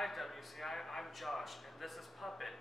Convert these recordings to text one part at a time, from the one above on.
Hi WCI, I'm Josh, and this is Puppet.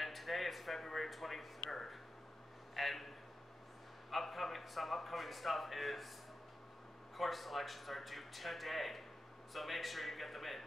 And today is February 23rd. And upcoming some upcoming stuff is course selections are due today. So make sure you get them in.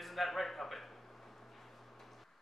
Isn't that right, Puppet?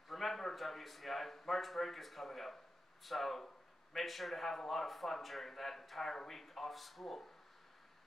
Remember, WCI, March break is coming up. So make sure to have a lot of fun during that entire week off school.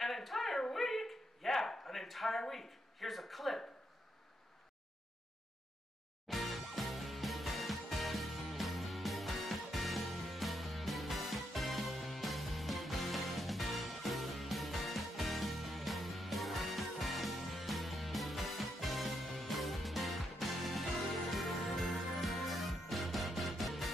An entire week? Yeah, an entire week. Here's a clip.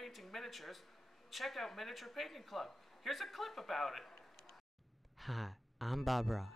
Painting miniatures, check out Miniature Painting Club. Here's a clip about it. Hi, I'm Bob Ross.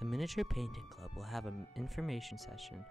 The Miniature Painting Club will have an information session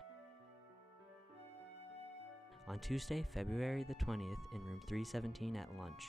on Tuesday, February the 20th in room 317 at lunch.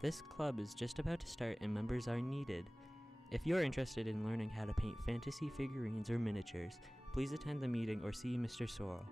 This club is just about to start and members are needed. If you're interested in learning how to paint fantasy figurines or miniatures, please attend the meeting or see Mr. Sorrell.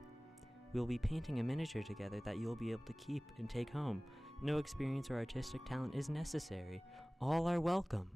We'll be painting a miniature together that you'll be able to keep and take home. No experience or artistic talent is necessary. All are welcome.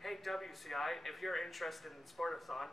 Hey WCI, if you're interested in Sportathon,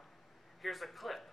here's a clip.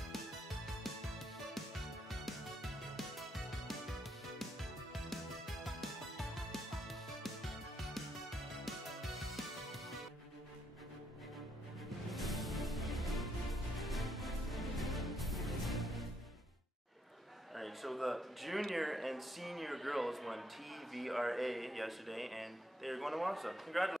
So the junior and senior girls won TVRA yesterday and they're going to OFSAA. Congratulations.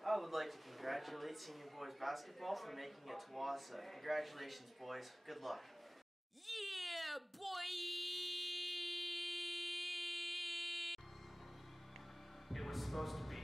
I would like to congratulate senior boys basketball for making it to OFSAA. Congratulations, boys. Good luck. Yeah, boy! It was supposed to be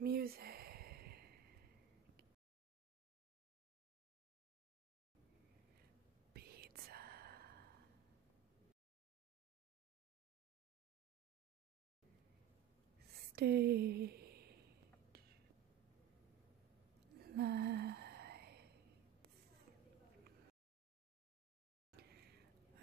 Music. Pizza. Stage. Lights.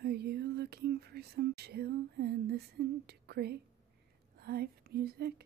Are you looking for some chill and listen to great live music?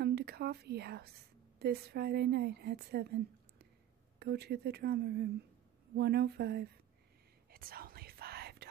Come to Coffee House this Friday night at 7. Go to the drama room, 105. It's only $5.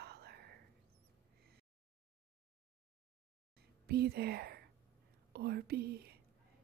Be there or be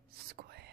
square.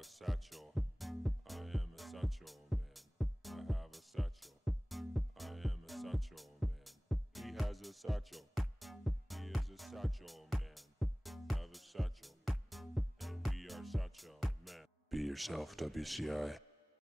Have a satchel. I am a satchel man. I have a satchel. I am a satchel man. He has a satchel. He is a satchel man. I have a satchel. And we are satchel man. Be yourself, WCI.